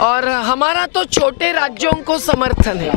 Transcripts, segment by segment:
और हमारा तो छोटे राज्यों को समर्थन है।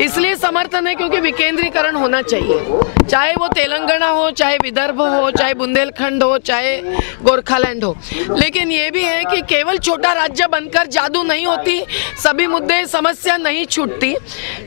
इसलिए समर्थन है क्योंकि विकेंद्रीकरण होना चाहिए। चाहे वो तेलंगाना हो चाहे विदर्भ हो चाहे बुंदेलखंड हो चाहे गोरखालैंड हो। लेकिन ये भी है कि केवल छोटा राज्य बनकर जादू नहीं होती सभी मुद्दे समस्या नहीं छूटती।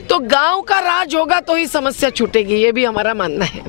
तो गाँव का राज होगा तो ही समस्या छूटेगी ये भी हमारा मानना है।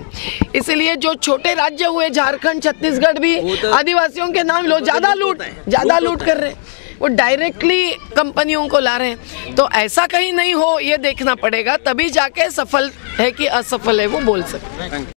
इसलिए जो छोटे राज्य हुए झारखंड छत्तीसगढ़ भी आदिवासियों के नाम लो ज़्यादा लूट ज़्यादा लूट कर रहे हैं। वो डायरेक्टली कंपनियों को ला रहे हैं। तो ऐसा कहीं नहीं हो, ये देखना पड़ेगा, तभी जाके सफल है कि असफल है, वो बोल सकते हैं।